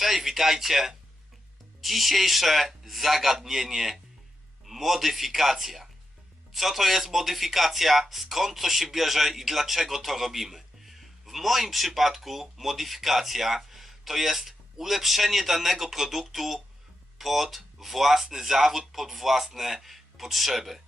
Cześć, witajcie. Dzisiejsze zagadnienie modyfikacja. Co to jest modyfikacja, skąd to się bierze i dlaczego to robimy? W moim przypadku modyfikacja to jest ulepszenie danego produktu pod własny zawód, pod własne potrzeby.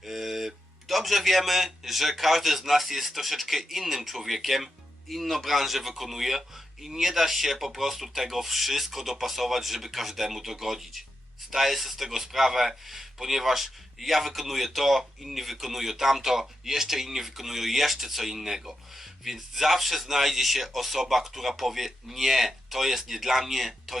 Yy, Dobrze wiemy, że każdy z nas jest troszeczkę innym człowiekiem, inną branżę wykonuje i nie da się po prostu tego wszystko dopasować, żeby każdemu dogodzić. Zdaję sobie z tego sprawę, ponieważ ja wykonuję to, inni wykonują tamto, jeszcze inni wykonują jeszcze co innego. Więc zawsze znajdzie się osoba, która powie: Nie, to jest nie dla mnie, to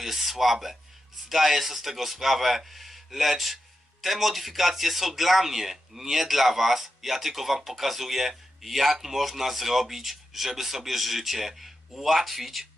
jest słabe. Zdaję sobie z tego sprawę, lecz te modyfikacje są dla mnie, nie dla Was. Ja tylko Wam pokazuję, jak można zrobić, żeby sobie życie ułatwić.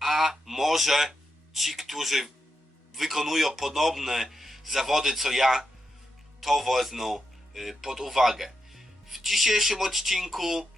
A może ci, którzy wykonują podobne zawody co ja, to wezmą y, pod uwagę. W dzisiejszym odcinku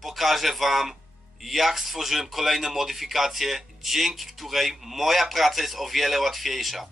pokażę Wam, jak stworzyłem kolejne modyfikacje, dzięki której moja praca jest o wiele łatwiejsza.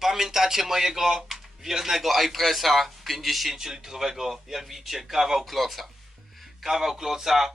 Pamiętacie mojego wiernego iPressa 50-litrowego? Jak widzicie, kawał kloca. Kawał kloca.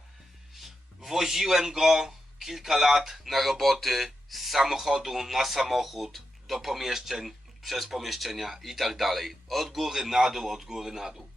Woziłem go kilka lat na roboty z samochodu na samochód do pomieszczeń, przez pomieszczenia i tak dalej. Od góry na dół, od góry na dół.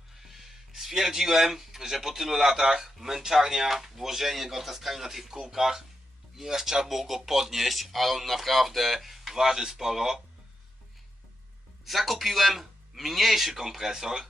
Stwierdziłem, że po tylu latach męczarnia, włożenie go, taskanie na tych kółkach, nieraz trzeba było go podnieść, ale on naprawdę waży sporo. Zakupiłem mniejszy kompresor,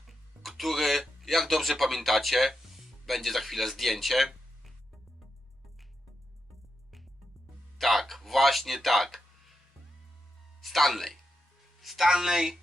który, jak dobrze pamiętacie, będzie za chwilę zdjęcie. Tak, właśnie tak. Stanley. Stanley,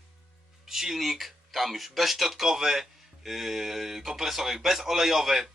silnik tam już bezszczotkowy, yy, kompresorek bezolejowy.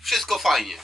Wszystko fajnie.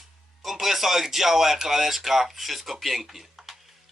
Kompresorek działa jak laleczka, wszystko pięknie.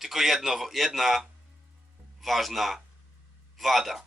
Tylko jedno, jedna ważna wada.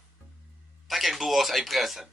Tak jak było z iPressem.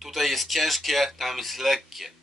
Tutaj jest ciężkie, tam jest lekkie.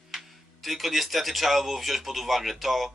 Tylko niestety trzeba było wziąć pod uwagę to,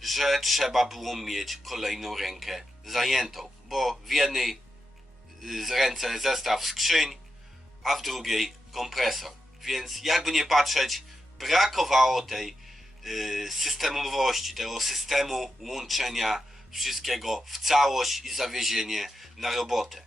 że trzeba było mieć kolejną rękę zajętą, bo w jednej y, z ręce zestaw skrzyń, a w drugiej kompresor. Więc jakby nie patrzeć, brakowało tej y, systemowości, tego systemu łączenia wszystkiego w całość i zawiezienie na robotę.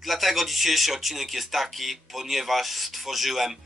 Dlatego dzisiejszy odcinek jest taki, ponieważ stworzyłem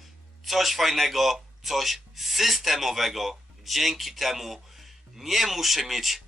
coś fajnego, coś systemowego. Dzięki temu nie muszę mieć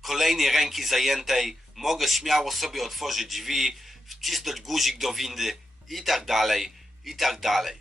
kolejnej ręki zajętej. Mogę śmiało sobie otworzyć drzwi, wcisnąć guzik do windy i tak dalej, i tak dalej.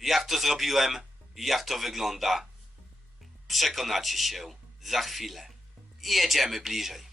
Jak to zrobiłem i jak to wygląda, przekonacie się za chwilę. I jedziemy bliżej.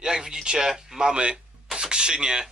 Jak widzicie, mamy skrzynię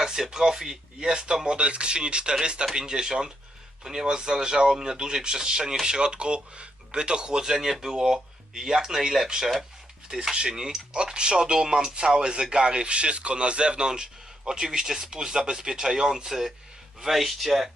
wersję Profi. Jest to model skrzyni 450, ponieważ zależało mi na dużej przestrzeni w środku, by to chłodzenie było jak najlepsze w tej skrzyni. Od przodu mam całe zegary, wszystko na zewnątrz. Oczywiście spust zabezpieczający, wejście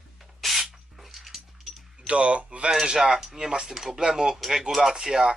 do węża, nie ma z tym problemu. Regulacja,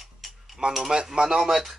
manome- manometr,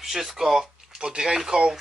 wszystko pod ręką.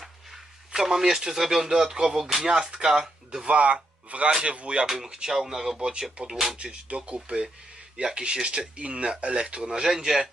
Co mam jeszcze zrobione dodatkowo? Gniazdka, dwa. W razie wuja bym chciał na robocie podłączyć do kupy jakieś jeszcze inne elektronarzędzie.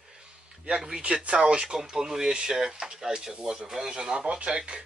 Jak widzicie całość komponuje się, czekajcie odłożę węże na boczek,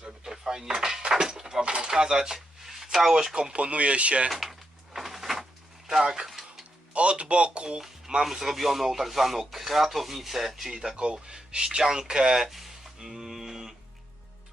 żeby to fajnie Wam pokazać. Całość komponuje się tak od boku mam zrobioną tak zwaną kratownicę, czyli taką ściankę mm,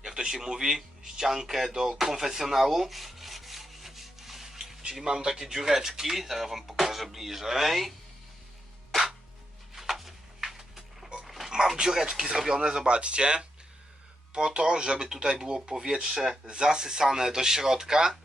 jak to się mówi, ściankę do konfesjonału. Czyli mam takie dziureczki, zaraz wam pokażę bliżej. Mam dziureczki zrobione, zobaczcie. Po to, żeby tutaj było powietrze zasysane do środka.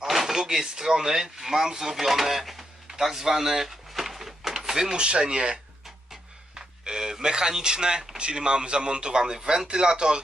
A z drugiej strony mam zrobione tak zwane wymuszenie e, mechaniczne, czyli mam zamontowany wentylator,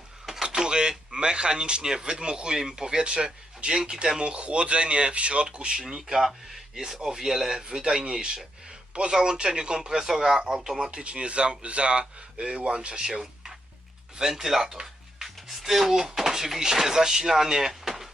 który mechanicznie wydmuchuje mi powietrze. Dzięki temu chłodzenie w środku silnika jest o wiele wydajniejsze. Po załączeniu kompresora automatycznie za- załącza się wentylator. Z tyłu oczywiście zasilanie.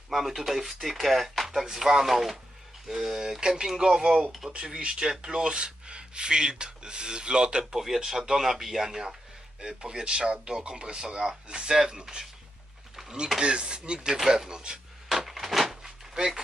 Mamy tutaj wtykę tak zwaną yy, kempingową oczywiście plus filtr z wlotem powietrza do nabijania yy, powietrza do kompresora z zewnątrz. Nigdy, nigdy wewnątrz. Pyk.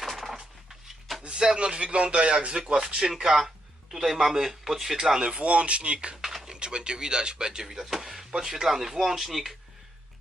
Z zewnątrz wygląda jak zwykła skrzynka. Tutaj mamy podświetlany włącznik. Nie wiem czy będzie widać, będzie widać. Podświetlany włącznik.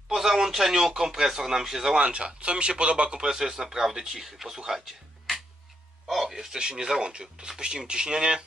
Po załączeniu kompresor nam się załącza. Co mi się podoba, kompresor jest naprawdę cichy. Posłuchajcie. O, jeszcze się nie załączył. To spuścimy ciśnienie.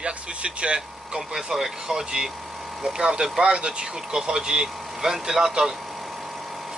Jak słyszycie, kompresorek chodzi. Naprawdę bardzo cichutko chodzi. Wentylator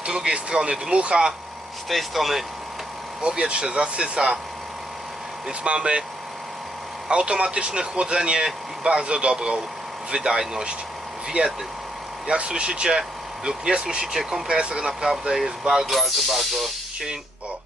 z drugiej strony dmucha, z tej strony powietrze zasysa. Więc mamy automatyczne chłodzenie i bardzo dobrą wydajność w jednym. Jak słyszycie lub nie słyszycie, kompresor naprawdę jest bardzo, ale to bardzo cień. O!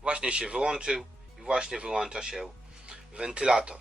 Właśnie się wyłączył i właśnie wyłącza się wentylator.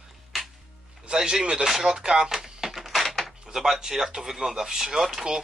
Zajrzyjmy do środka. Zobaczcie jak to wygląda w środku.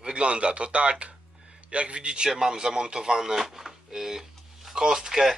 Wygląda to tak. Jak widzicie mam zamontowane y, kostkę,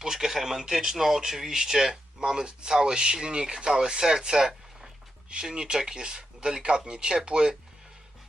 puszkę hermetyczną oczywiście. Mamy cały silnik, całe serce. Silniczek jest delikatnie ciepły.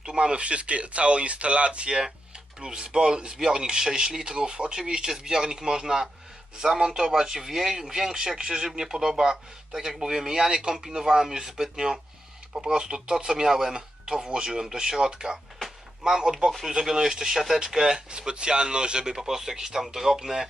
Tu mamy wszystkie, całą instalację plus zbiornik 6 litrów. Oczywiście zbiornik można zamontować większy jak się żywnie podoba. Tak jak mówiłem, ja nie kombinowałem już zbytnio. Po prostu to co miałem, to włożyłem do środka. Mam od boku zrobioną jeszcze siateczkę specjalną, żeby po prostu jakieś tam drobne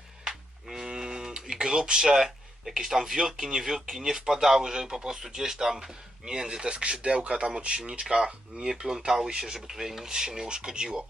mm, i grubsze jakieś tam wiórki, niewiórki nie wpadały, żeby po prostu gdzieś tam między te skrzydełka tam od silniczka nie plątały się, żeby tutaj nic się nie uszkodziło.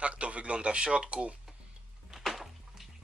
Tak to wygląda w środku.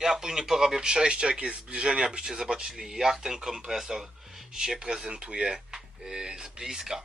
Ja później porobię przejście, jakieś zbliżenia, abyście zobaczyli jak ten kompresor się prezentuje yy, z bliska.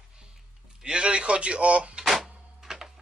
Jeżeli chodzi o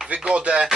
wygodę,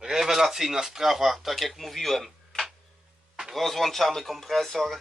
rewelacyjna sprawa, tak jak mówiłem, rozłączamy kompresor,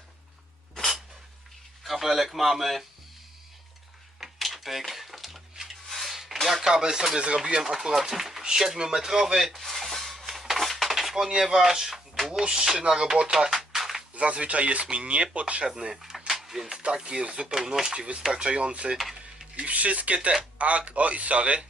kabelek mamy, pyk. Ja kabel sobie zrobiłem akurat 7 metrowy, ponieważ dłuższy na robotach zazwyczaj jest mi niepotrzebny, więc taki jest w zupełności wystarczający. I wszystkie te ak... oj sorry.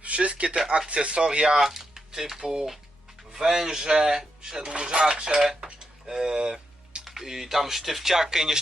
Wszystkie te akcesoria typu węże, przedłużacze e, i tam sztywciakę i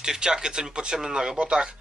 co mi potrzebne na robotach.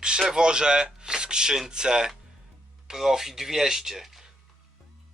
Przewożę w skrzynce Profi 200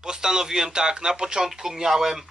postanowiłem tak, na początku miałem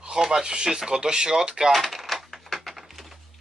chować wszystko do środka.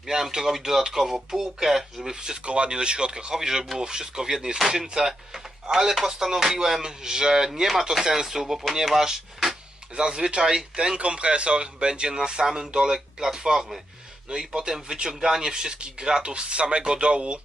Miałem tu robić dodatkowo półkę, żeby wszystko ładnie do środka chować, żeby było wszystko w jednej skrzynce, ale postanowiłem, że nie ma to sensu, bo ponieważ zazwyczaj ten kompresor będzie na samym dole platformy. No i potem wyciąganie wszystkich gratów z samego dołu,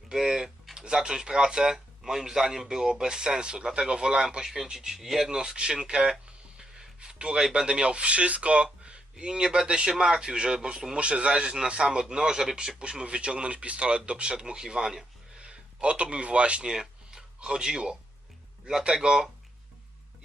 by zacząć pracę, moim zdaniem było bez sensu. Dlatego wolałem poświęcić jedną skrzynkę, w której będę miał wszystko i nie będę się martwił, że po prostu muszę zajrzeć na samo dno, żeby przypuśćmy wyciągnąć pistolet do przedmuchiwania. O to mi właśnie chodziło. Dlatego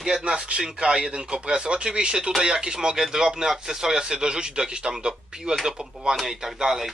jedna skrzynka, jeden kompresor. Oczywiście tutaj jakieś mogę drobne akcesoria sobie dorzucić do jakichś tam do piłek do pompowania i tak dalej.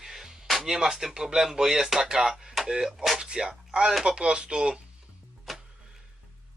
Nie ma z tym problemu, bo jest taka y, opcja, ale po prostu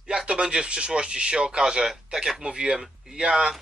jak to będzie w przyszłości się okaże. Tak jak mówiłem, ja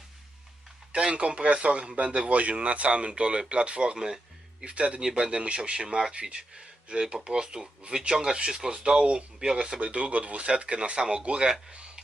ten kompresor będę woził na samym dole platformy i wtedy nie będę musiał się martwić, żeby po prostu wyciągać wszystko z dołu. Biorę sobie drugą dwusetkę na samą górę,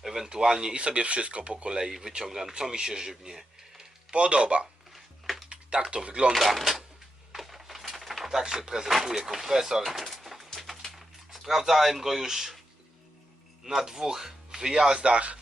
ewentualnie i sobie wszystko po kolei wyciągam, co mi się żywnie podoba. Tak to wygląda. Tak się prezentuje kompresor. Sprawdzałem go już na dwóch wyjazdach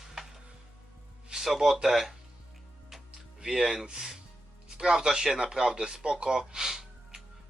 w sobotę, więc sprawdza się naprawdę spoko.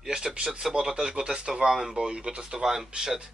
Jeszcze przed sobotą też go testowałem, bo już go testowałem przed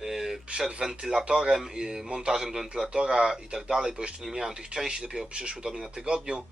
y, przed wentylatorem, y, montażem wentylatora i tak dalej, bo jeszcze nie miałem tych części, dopiero przyszły do mnie na tygodniu.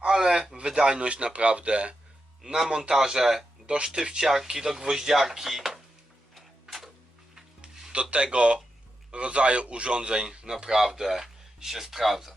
Ale wydajność naprawdę na montaże, do sztywciarki, do gwoździarki, do tego rodzaju urządzeń naprawdę się sprawdza.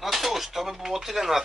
No cóż, to by było tyle na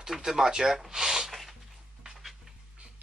w tym temacie.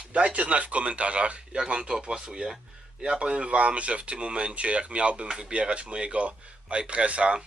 Dajcie znać w komentarzach, jak wam to pasuje. Ja powiem wam, że w tym momencie, jak miałbym wybierać mojego iPressa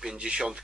50,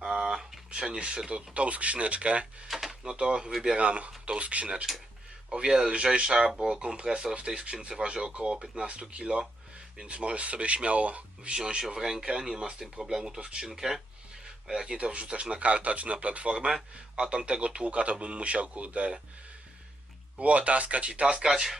a przenieść się do tą skrzyneczkę, no to wybieram tą skrzyneczkę. O wiele lżejsza, bo kompresor w tej skrzynce waży około 15 kg, więc możesz sobie śmiało wziąć ją w rękę, nie ma z tym problemu tą skrzynkę. A jak nie to wrzucasz na kartę czy na platformę, a tamtego tłuka to bym musiał kurde było taskać i taskać,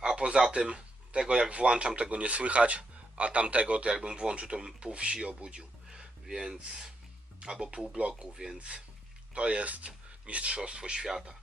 a poza tym tego jak włączam tego nie słychać, a tamtego to jakbym włączył to bym pół wsi obudził, więc albo pół bloku, więc to jest mistrzostwo świata.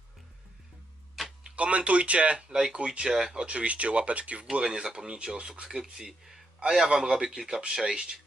Komentujcie, lajkujcie, oczywiście łapeczki w górę, nie zapomnijcie o subskrypcji, a ja wam robię kilka przejść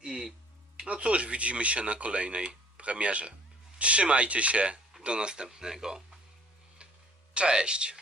i no cóż, widzimy się na kolejnej premierze. Trzymajcie się, do następnego. Cześć!